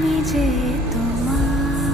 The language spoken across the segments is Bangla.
আমি যে তোমার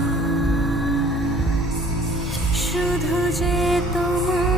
শুধু যে তোমার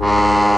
you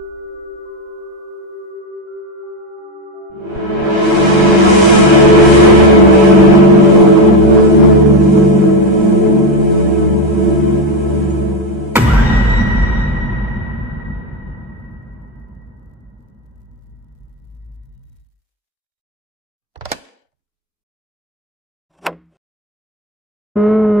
Mm.